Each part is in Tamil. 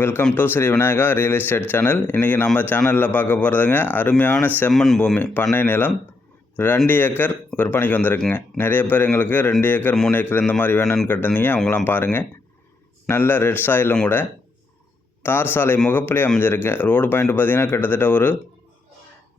Welcome to Sri Vinayaka real estate channel இன்றைக்கி நம்ம சேனலில் பார்க்க போகிறதுங்க அருமையான செம்மண் பூமி பண்ணை நிலம் ரெண்டு ஏக்கர் விற்பனைக்கு வந்திருக்குங்க. நிறைய பேர் எங்களுக்கு ரெண்டு ஏக்கர் மூணு ஏக்கர் இந்த மாதிரி வேணும்னு கேட்டிருந்தீங்க அவங்களாம் பாருங்கள் நல்ல ரெட் சாயிலும் கூட. தார் சாலை முகப்பிலே அமைஞ்சிருக்கு. ரோடு பாயிண்ட் பார்த்திங்கன்னா கிட்டத்தட்ட ஒரு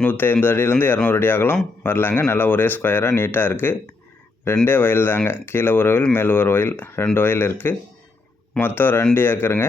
நூற்றி ஐம்பது அடியிலேருந்து இரநூறு அடி அகலம் வரலாங்க. நல்லா ஒரே ஸ்கொயராக நீட்டாக இருக்குது ரெண்டே வயல் தாங்க. கீழே ஒரு வயல் மேல் ஒரு வயல் ரெண்டு வயல் இருக்குது மொத்தம் ரெண்டு ஏக்கருங்க.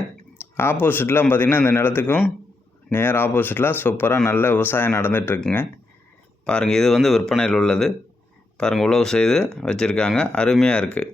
ஆப்போசிட்லாம் பார்த்திங்கன்னா இந்த நிலத்துக்கும் நேர் ஆப்போசிட்டில் சூப்பராக நல்ல விவசாயம் நடந்துகிட்ருக்குங்க. பாருங்கள் இது வந்து விற்பனையில் உள்ளது. பாருங்கள் உழவு செய்து வச்சுருக்காங்க. அருமையாக இருக்குது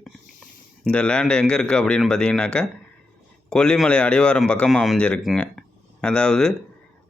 இந்த லேண்டு எங்கே இருக்குது அப்படின்னு பார்த்தீங்கன்னாக்கா கொல்லிமலை அடிவாரம் பக்கமாக அமைஞ்சிருக்குங்க. அதாவது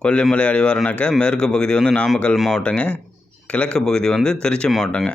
கொல்லிமலை அடிவாரம்னாக்கா மேற்கு பகுதி வந்து நாமக்கல் மாவட்டங்க கிழக்கு பகுதி வந்து திருச்சி மாவட்டங்க.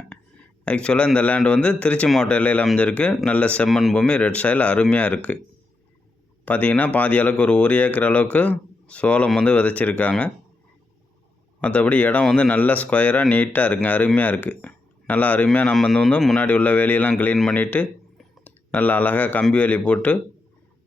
ஆக்சுவலாக இந்த லேண்டு வந்து திருச்சி மாவட்ட எல்லையில் அமைஞ்சிருக்கு. நல்ல செம்மண் பூமி ரெட் சாயில் அருமையாக இருக்குது பார்த்திங்கன்னா பாதி அளவுக்கு ஒரு ஒரு ஏக்கர் அளவுக்கு சோளம் வந்து விதைச்சிருக்காங்க. மற்றபடி இடம் வந்து நல்ல ஸ்கொயராக நீட்டாக இருக்குங்க அருமையாக இருக்குது நல்லா அருமையாக நம்ம வந்து வந்து முன்னாடி உள்ள வேலையெல்லாம் க்ளீன் பண்ணிவிட்டு நல்லா அழகாக கம்பி வேலி போட்டு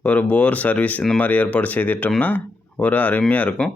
ஒரு போர் சர்வீஸ் இந்த மாதிரி ஏற்பாடு செய்துட்டோம்னா ஒரு அருமையாக இருக்கும்.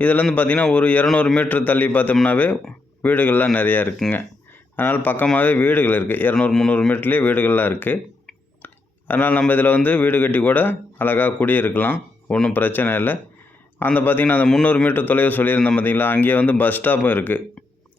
இதுலேருந்து பார்த்திங்கன்னா ஒரு இரநூறு மீட்ரு தள்ளி பார்த்தோம்னாவே வீடுகள்லாம் நிறையா இருக்குங்க. அதனால் பக்கமாகவே வீடுகள் இருக்குது இரநூறு முந்நூறு மீட்டர்லேயே வீடுகள்லாம் இருக்குது அதனால் நம்ம இதில் வந்து வீடு கட்டி கூட அழகாக குடியிருக்கலாம். ஒன்றும் பிரச்சனை இல்லை. அந்த பார்த்திங்கன்னா அந்த முந்நூறு மீட்டர் தொலைவு சொல்லியிருந்தேன் பார்த்திங்களா? அங்கேயே வந்து பஸ் ஸ்டாப்பும் இருக்குது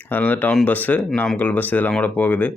அதில் வந்து டவுன் பஸ்ஸு நாமக்கல் பஸ் இதெல்லாம் கூட போகுது.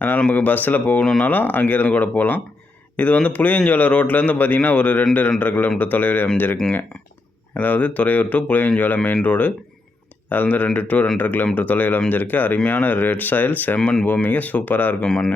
அதனால் நமக்கு பஸ்ஸில் போகணுன்னாலும் அங்கேருந்து கூட போகலாம். இது வந்து புளியஞ்சோலை ரோட்லேருந்து பார்த்திங்கன்னா ஒரு ரெண்டு ரெண்டரை கிலோமீட்டர் தொலைவில் அமைஞ்சிருக்குங்க. அதாவது Thuraiyur to Puliyancholai main road அதுலேருந்து ரெண்டு டு ரெண்டரை கிலோமீட்டர் தொலைவில் அமைஞ்சிருக்கு. அருமையான ரெட் சாயில் செம்மண் பூமிங்க. சூப்பராக இருக்கும் மண்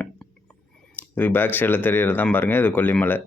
இது பேக் சைடில் தெரிகிறது தான் பாருங்கள் இது கொல்லிமலை.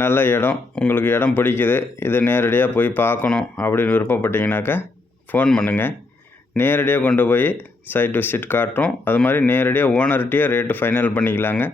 நல்ல இடம். உங்களுக்கு இடம் பிடிக்குது இதை நேரடியாக போய் பார்க்கணும் அப்படின்னு விருப்பப்பட்டீங்கனாக்கா ஃபோன் பண்ணுங்கள் நேரடியாக கொண்டு போய் சைட் விசிட் காட்டும். அது மாதிரி நேரடியாக ஓனர்கிட்டயே ரேட்டு ஃபைனல் பண்ணிக்கலாங்க.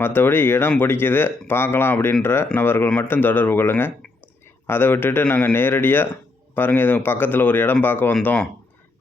மற்றபடி இடம் பிடிக்குது பார்க்கலாம் அப்படின்ற நபர்கள் மட்டும் தொடர்பு கொள்ளுங்கள் அதை விட்டுட்டு நாங்கள் நேரடியாக பாருங்கள் இது பக்கத்தில் ஒரு இடம் பார்க்க வந்தோம்.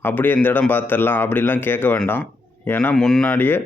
அப்படியே இந்த இடம் பார்த்துடலாம் அப்படிலாம் கேட்க வேண்டாம். ஏன்னா முன்னாடியே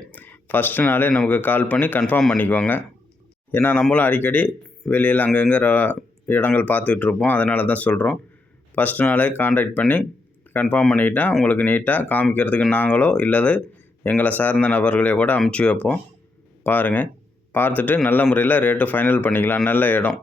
ஃபஸ்ட்டு நாளே நமக்கு கால் பண்ணி கன்ஃபார்ம் பண்ணிக்கோங்க ஏன்னா நம்மளும் அடிக்கடி வெளியில் அங்கங்கே இடங்கள் பார்த்துக்கிட்டு இருப்போம். அதனால தான் சொல்கிறோம் ஃபஸ்ட்டு நாளே காண்டாக்ட் பண்ணி கன்ஃபார்ம் பண்ணிக்கிட்டால் உங்களுக்கு நீட்டாக காமிக்கிறதுக்கு நாங்களோ இல்லது எங்களை சார்ந்த நபர்களையோ கூட அமுச்சு வைப்போம். பாருங்கள் பார்த்துட்டு நல்ல முறையில் ரேட்டு ஃபைனல் பண்ணிக்கலாம். நல்ல இடம்.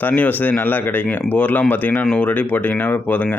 தண்ணி வசதி நல்லா கிடைக்குங்க. போர்லாம் பார்த்திங்கன்னா நூறு அடி போட்டிங்கன்னாவே போதுங்க.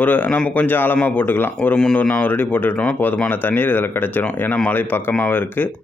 ஒரு நம்ம கொஞ்சம் ஆழமாக போட்டுக்கலாம். ஒரு முந்நூறு நானூறு அடி போட்டுக்கிட்டோம்னா போதுமான தண்ணீர் இதில் கிடச்சிரும். ஏன்னா மலை பக்கமாகவும் இருக்குது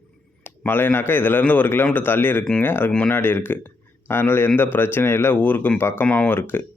மலைனாக்கா இதிலேருந்து ஒரு கிலோமீட்டர் தள்ளி இருக்குங்க. அதுக்கு முன்னாடி இருக்குது அதனால் எந்த பிரச்சனையும் இல்லை. ஊருக்கும் பக்கமாகவும் இருக்குது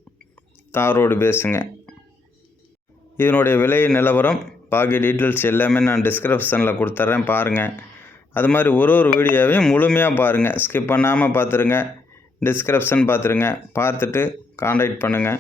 தார் ரோடு பேஸுங்க. இதனுடைய விலை நிலவரம் பாக்கி டீட்டெயில்ஸ் எல்லாமே நான் டிஸ்கிரிப்ஷனில் கொடுத்துட்றேன். பாருங்கள் அது மாதிரி ஒரு ஒரு வீடியோவையும் முழுமையாக பாருங்கள் ஸ்கிப் பண்ணாமல் பார்த்துருங்க. டிஸ்கிரிப்ஷன் பார்த்துருங்க. பார்த்துட்டு காண்டாக்ட் பண்ணுங்கள்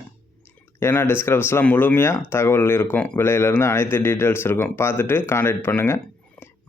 ஏன்னா டிஸ்கிரிப்ஷனில் முழுமையாக தகவல் இருக்கும். விலையிலேருந்து அனைத்து டீட்டெயில்ஸ் இருக்கும். பார்த்துட்டு காண்டாக்ட் பண்ணுங்கள்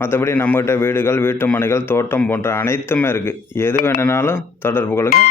மற்றபடி நம்மகிட்ட வீடுகள் வீட்டு மனைகள் தோட்டம் போன்ற அனைத்துமே இருக்குது எது வேணுனாலும் தொடர்பு கொள்ளுங்கள்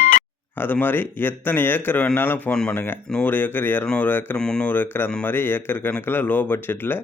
அது மாதிரி எத்தனை ஏக்கர் வேணாலும் ஃபோன் பண்ணுங்கள் நூறு ஏக்கர் இரநூறு ஏக்கர் முந்நூறு ஏக்கர் அந்த மாதிரி ஏக்கர் கணக்கில் லோ பட்ஜெட்டில்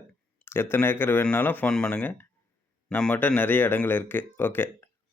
எத்தனை ஏக்கர் வேணுனாலும் ஃபோன் பண்ணுங்கள் நம்மகிட்ட நிறைய இடங்கள் இருக்குது ஓகே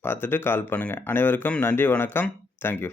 பார்த்துட்டு கால் பண்ணுங்கள் அனைவருக்கும் நன்றி வணக்கம். தேங்க்யூ